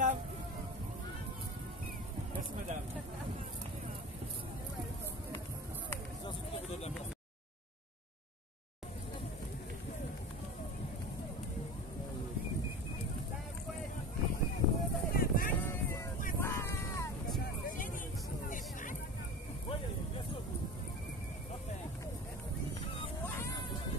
madame. Merci, madame.